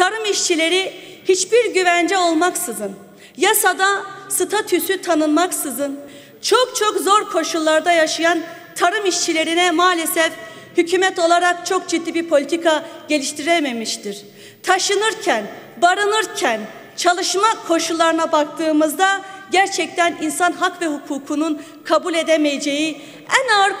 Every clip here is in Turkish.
tarım işçileri hiçbir güvence olmaksızın, yasada statüsü tanınmaksızın, çok çok zor koşullarda yaşayan tarım işçilerine maalesef hükümet olarak çok ciddi bir politika geliştirememiştir. Taşınırken, barınırken, çalışma koşullarına baktığımızda gerçekten insan hak ve hukukunun kabul edemeyeceği en ağır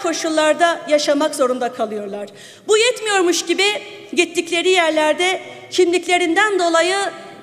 koşullarda yaşamak zorunda kalıyorlar. Bu yetmiyormuş gibi gittikleri yerlerde kimliklerinden dolayı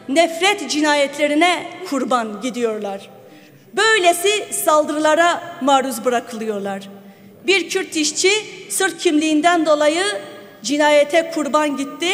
nefret cinayetlerine kurban gidiyorlar. Böylesi saldırılara maruz bırakılıyorlar. Bir Kürt işçi Sırt kimliğinden dolayı cinayete kurban gitti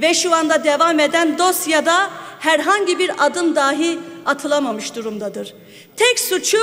ve şu anda devam eden dosyada herhangi bir adım dahi atılamamış durumdadır. Tek suçu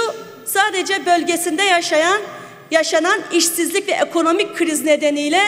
sadece bölgesinde yaşayan yaşanan işsizlik ve ekonomik kriz nedeniyle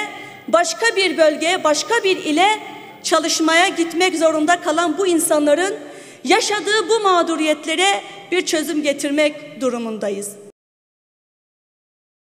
başka bir bölgeye, başka bir ile çalışmaya gitmek zorunda kalan bu insanların yaşadığı bu mağduriyetlere bir çözüm getirmek durumundayız.